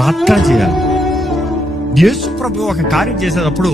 ప్రార్థన చేయాలి. యేసు ప్రభు ఒక కార్యం చేసేటప్పుడు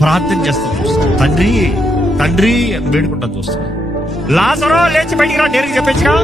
ప్రార్థన చేస్తాం చూస్తాం తండ్రి తండ్రి అని వేడుకుంటాం చూస్తాం లాజరో లేచి బయటికి రా నేరుగా చెప్పించగా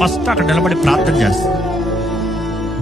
ఫస్ట్ అక్కడ నిలబడి ప్రార్థన చేస్తాం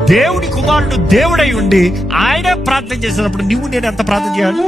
దేవుడి కుమారుడు దేవుడై ఉండి ఆయనే ప్రార్థన చేసినప్పుడు నువ్వు నేను ఎంత ప్రార్థన చేయాలి?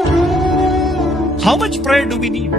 How much prayer do we need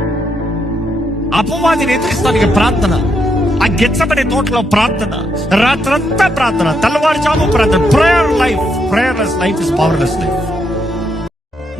అపవాదిని ఎదిరిస్తానికి ప్రార్థన. ఆ గెచ్చబడే తోటలో ప్రార్థన. రాత్రంతా ప్రార్థన. తెల్లవారుజాము ప్రార్థన. Prayer life prayerless life is powerless life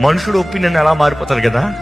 మనుషుడు ఒపీనియన్ ఎలా మారిపోతారు కదా?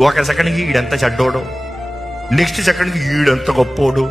ఒక సెకండ్కి ఈడెంత చెడ్డోడు. నెక్స్ట్ సెకండ్కి ఈడెంత గొప్పోడు.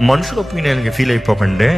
మనుషుల ఒపీనియన్కి ఫీల్ అయిపోకండి.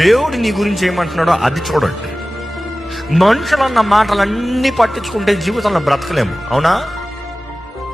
దేవుడు నీ గురించి ఏమంటున్నాడో అది చూడండి. మనుషులు అన్న మాటలన్నీ పట్టించుకుంటే జీవితంలో బ్రతకలేము. అవునా?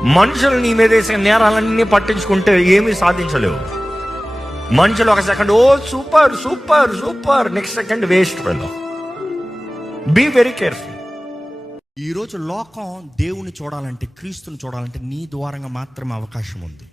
మనుషులు నీ మీద వేసే నేరాలన్నీ పట్టించుకుంటే ఏమీ సాధించలేవు. మనుషులు ఒక second oh super super super. Next second waste వెళ్ళు బీ వెరీ కేర్ఫుల్ ఈరోజు లోకం దేవుని చూడాలంటే క్రీస్తుని చూడాలంటే నీ ద్వారంగా మాత్రమే అవకాశం ఉంది.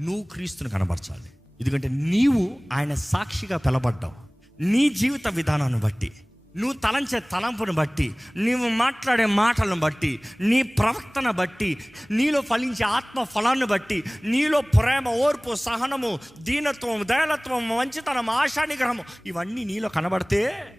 నువ్వు క్రీస్తుని కనబరచాలి. ఎందుకంటే నీవు ఆయన సాక్షిగా పిలబడ్డావు. నీ జీవిత విధానాన్ని బట్టి. నువ్వు తలంచే తలంపుని బట్టి నీవు మాట్లాడే మాటలను బట్టి నీ ప్రవక్తను బట్టి నీలో ఫలించే ఆత్మ ఫలాన్ని బట్టి నీలో ప్రేమ ఓర్పు సహనము దీనత్వం దయలత్వం మంచితనం ఆశానిగ్రహము ఇవన్నీ నీలో కనబడితే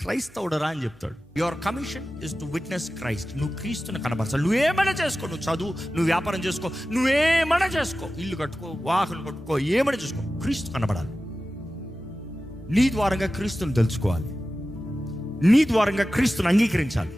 క్రైస్తవుడు రా అని చెప్తాడు. Your commission is to witness Christ నువ్వు క్రీస్తుని కనబరచాలి నువ్వేమైనా చేసుకో. నువ్వు చదువు నువ్వు వ్యాపారం చేసుకో. నువ్వేమైనా చేసుకో. ఇల్లు కట్టుకో వాహనం కట్టుకో ఏమైనా చేసుకో. క్రీస్తు కనబడాలి. నీ ద్వారంగా క్రీస్తుని తెలుసుకోవాలి. నీ ద్వారంగా క్రీస్తుని అంగీకరించాలి.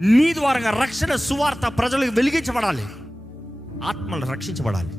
నీ ద్వారంగా రక్షణ సువార్త ప్రజలకు వెలిగించబడాలి. ఆత్మలు రక్షించబడాలి.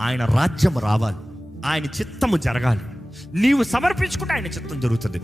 ఆయన రాజ్యం రావాలి. ఆయన చిత్తము జరగాలి. నీవు సమర్పించుకుంటే ఆయన చిత్తం జరుగుతుంది.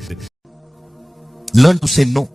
లర్న్ టు సే నో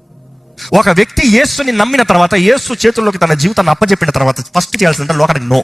ఒక వ్యక్తి యేసుని నమ్మిన తర్వాత యేసు చేతుల్లోకి తన జీవితాన్ని అప్పచెప్పిన తర్వాత ఫస్ట్ చేయాల్సిందంటే లోకానికి నో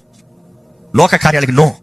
లోక కార్యాలకి నో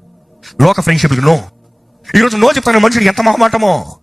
లోక ఫ్రెండ్షిప్కి నో ఈరోజు నో చెప్తాను. మనుషుడు ఎంత మొహమాటమో?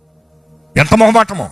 ఎంత మొహమాటమో?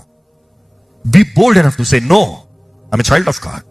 Be bold enough to say no I'm child of God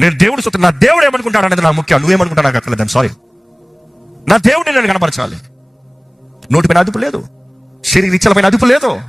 నేను దేవుడు సొత్తు నా దేవుడు ఏమనుకుంటాడు అనేది నా ముఖ్యం. నువ్వేమనుకుంటా నాకు అక్కర్లేదు. సారీ నా దేవుడిని నేను కనపరచాలి నోటిపైన అదుపు లేదు. శరీర ఇచ్చలపైన అదుపు లేదు.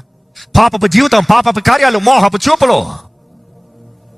పాపపు జీవితం పాపపు కార్యాలు మోహపు చూపులు.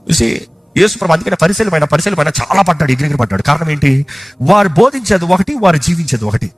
చూసి యేసుప్రభు అందుకనే పరిశీలమైన పరిశీలమైన చాలా పడ్డాడు ఎగిరిగిరి పడ్డాడు. కారణం ఏంటి? వారు బోధించేది ఒకటి వారు జీవించేది ఒకటి.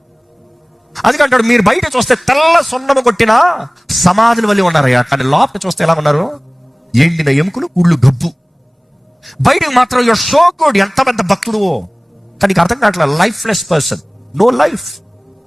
అందుకంటాడు మీరు బయట చూస్తే తెల్ల సొన్నము కొట్టిన సమాధుల వల్ల ఉన్నారయ్యా. కానీ లోపల చూస్తే ఎలా ఉన్నారు? ఎండిన ఎముకలు ఉళ్ళు గబ్బు. బయటకు మాత్రం యువర్ షో గుడ్ ఎంత పెద్ద భక్తుడు. కానీ అర్థం కావట్లే లైఫ్లెస్ పర్సన్ నో లైఫ్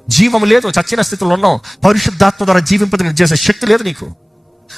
జీవం లేదు చచ్చిన స్థితిలో ఉన్నావు. పరిశుద్ధాత్మ ద్వారా జీవింప చేసే శక్తి లేదు నీకు.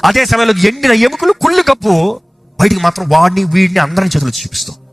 అదే సమయంలో ఎండిన ఎముకలు కుళ్ళు గబ్బు. బయటికి మాత్రం వాడిని వీడిని అందరం చేతులు చూపిస్తావు.